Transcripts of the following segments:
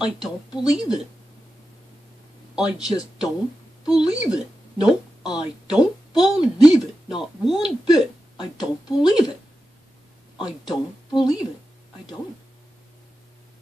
I don't believe it. I just don't believe it. No, I don't believe it. Not one bit. I don't believe it. I don't believe it. I don't.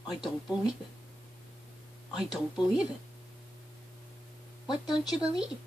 I don't believe it. I don't believe it. What don't you believe?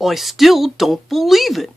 I still don't believe it.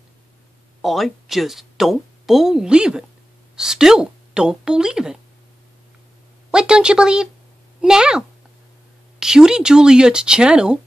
I just don't believe it. Still don't believe it. What don't you believe now? Cutie Juliet's channel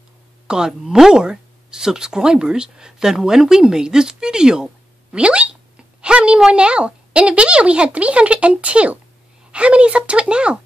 got more subscribers than when we made this video. Really? How many more now? In the video we had 302. How many's up to it now?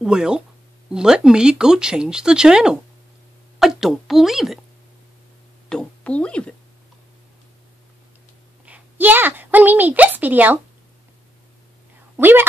Well, let me go change the channel. I don't believe it. Don't believe it. Yeah, when we made this video,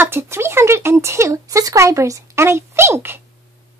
up to 302 subscribers, and I think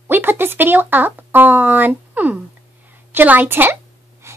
we put this video up on, hmm, July 10th?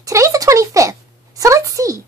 Today's the 25th, so let's see.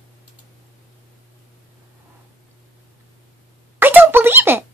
I don't believe it!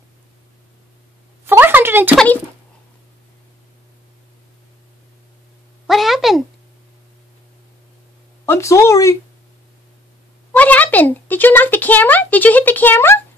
420... What happened? I'm sorry. What happened? Did you knock the camera? Did you hit the camera?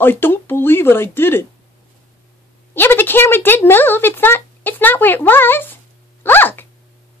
I don't believe it. I did it. Yeah, but the camera did move. It's not it's not where it was. Look.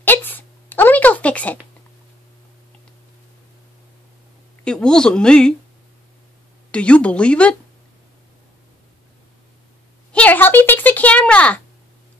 It's Oh, let me go fix it. It wasn't me. Do you believe it? Here, help me fix the camera.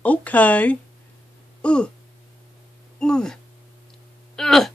Okay. Ugh. Ugh. Ugh.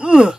Ugh.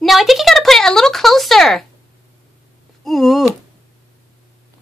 No, I think you gotta put it a little closer. Ugh.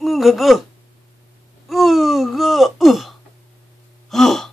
Ugh. Ugh. Ugh. Ugh. Ugh.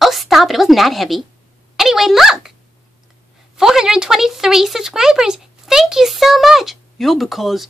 Oh, stop it. Wasn't that heavy. Anyway, look. 423 subscribers. Thank you so much. You know, because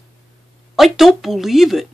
I don't believe it.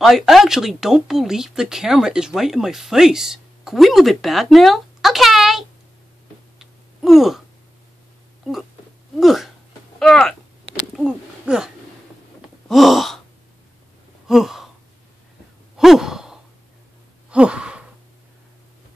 I actually don't believe the camera is right in my face. Can we move it back now? Okay. Ugh. Ugh. Ugh. Ah. Ugh. Ugh. Oh. Oh. Oh. Oh.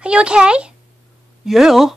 Are you okay? Yeah,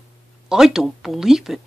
I don't believe it.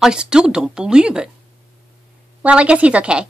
I still don't believe it. Well, I guess he's okay.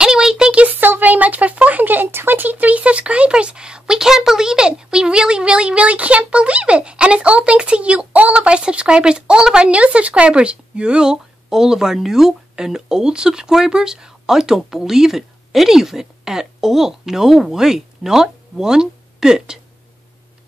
Anyway, thank you so very much for 423 subscribers. We can't believe it. We really, really, really can't believe it. And it's all thanks to you, all of our subscribers, all of our new subscribers. Yeah, all of our new and old subscribers, I don't believe it. Any of it at all. No way. Not one bit.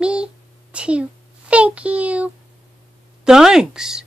Me too. Thank you. Thanks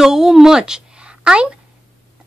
so much. I'm,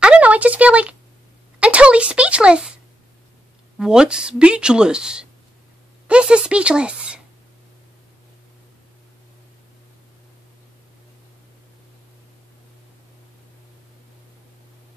I don't know, I just feel like I'm totally speechless. What's speechless? This is speechless.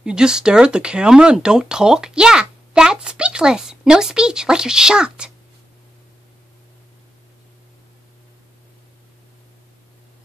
You just stare at the camera and don't talk? Yeah, that's speechless. No speech, like you're shocked.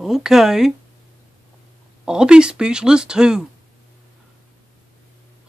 Okay. I'll be speechless too.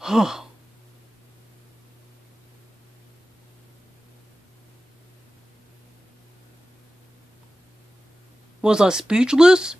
Was I speechless?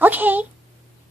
Okay.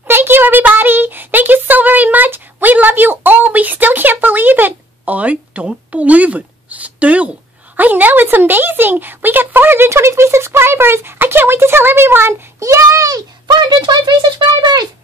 Thank you, everybody. Thank you so very much. We love you all. We still can't believe it. I don't believe it. Still. I know, it's amazing. We got 423 subscribers. I can't wait to tell everyone. Yay! 423 subscribers.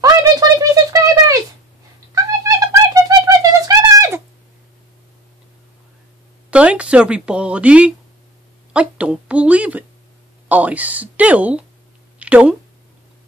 423 subscribers. Oh my God, 423 subscribers. Thanks, everybody. I don't believe it. I still don't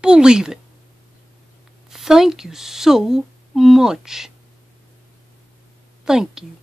believe it. Thank you so much. Thank you.